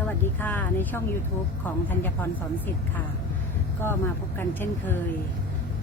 สวัสดีค่ะ ในช่อง YouTube ของธัญพรสอนสิทธิ์ค่ะ ก็มาพบกันเช่นเคย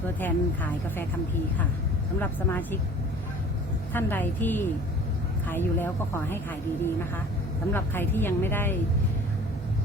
ตัวแทนขายกาแฟคัมภีค่ะสำหรับสมาชิกท่านใดที่ขายอยู่แล้วก็ขอให้ขายดีๆนะคะสำหรับใครที่ยังไม่ได้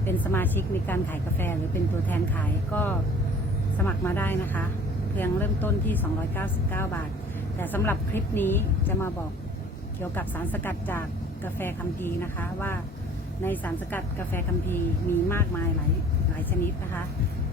เป็นสมาชิกในการขายกาแฟหรือเป็นตัวแทนขายก็สมัครมาได้นะคะ เพียงเริ่มต้นที่ 299 บาท แต่สำหรับคลิปนี้จะมาบอกเกี่ยวกับสารสกัดจากกาแฟคัมภีนะคะว่า ในสารสกัดกาแฟคัมภีมีมากมายหลายหลายชนิดนะคะ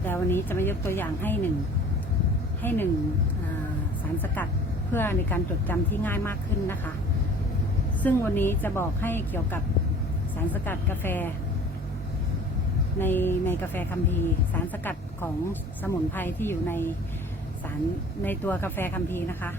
แต่วันนี้จะมายกตัวอย่างให้หนึ่งให้หนึ่งสารสกัดเพื่อในการจดจำที่ง่ายมากขึ้นนะคะ ซึ่งวันนี้จะบอกให้เกี่ยวกับสารสกัดกาแฟ ในในกาแฟคัมภีสารสกัดของสมุนไพรที่อยู่ในสารในตัวกาแฟคัมภีนะคะ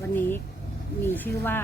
วันนี้มีชื่อว่า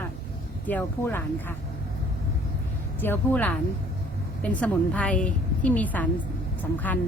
เจียวผู้หลานค่ะ เจียวผู้หลานเป็นสมุนไพรที่มีสารสำคัญ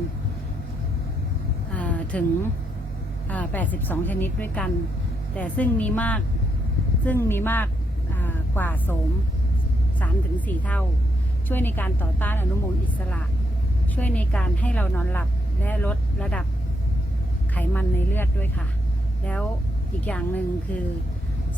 ถึง 82 ชนิดด้วยกัน แต่ซึ่งมีมาก ซึ่งมีมากกว่าโสม 3-4 เท่า ช่วยในการต่อต้านอนุมูลอิสระ ช่วยในการให้เรานอนหลับและลดระดับไขมันในเลือดด้วยค่ะ แล้วอีกอย่างหนึ่งคือ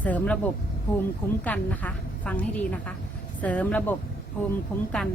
เสริมระบบภูมิคุ้มกันนะคะ ฟังให้ดีนะคะ เสริมระบบ ภูมิคุ้มกัน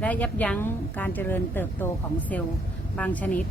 และยับยั้งการเจริญเติบโตของเซลล์บางชนิด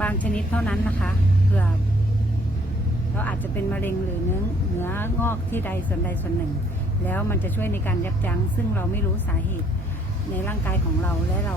บางชนิดเท่านั้นนะคะเผื่อเราอาจจะเป็นมะเร็งหรือเนื้อเนื้องอกที่ใดส่วนใดส่วนหนึ่ง แล้วมันจะช่วยในการยับยั้งซึ่งเราไม่รู้สาเหตุในร่างกายของเราและเรา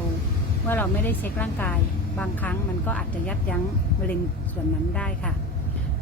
เมื่อเราไม่ได้เช็คร่างกาย บางครั้งมันก็อาจจะยับยั้งมะเร็งส่วนนั้นได้ค่ะ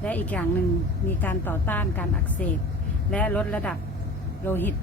และอีกอย่างหนึ่งมีการต่อต้านการอักเสบและลดระดับโลหิต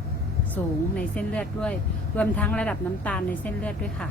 สูงในเส้นเลือดด้วย รวมทั้งระดับน้ำตาลในเส้นเลือดด้วยค่ะ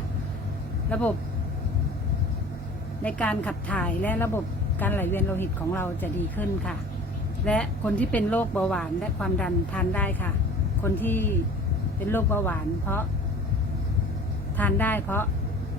ระบบ ในการขับถ่ายและระบบการไหลเวียนโลหิตของเราจะดีขึ้นค่ะ และคนที่เป็นโรคเบาหวานและความดันทานได้ค่ะ คนที่เป็นโรคเบาหวาน เพราะ ทานได้เพราะ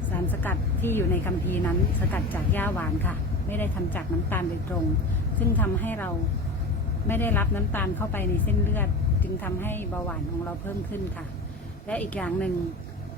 สารสกัดที่อยู่ในคัมภีร์นั้น สกัดจากหญ้าหวานค่ะ ไม่ได้ทำจากน้ำตาลโดยตรง ซึ่งทำให้เรา ไม่ได้รับน้ำตาลเข้าไปในเส้นเลือด จึงทำให้เบาหวานของเราเพิ่มขึ้นค่ะ และอีกอย่างหนึ่ง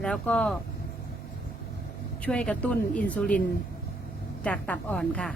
แล้วก็ ช่วยกระตุ้นอินซูลินจากตับอ่อนค่ะ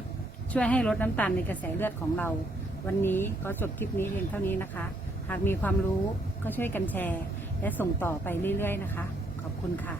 ช่วยให้ลดน้ำตาลในกระแสเลือดของเรา วันนี้ก็จบคลิปนี้เพียงเท่านี้นะคะ หากมีความรู้ก็ช่วยกันแชร์ และส่งต่อไปเรื่อยๆนะคะ ขอบคุณค่ะ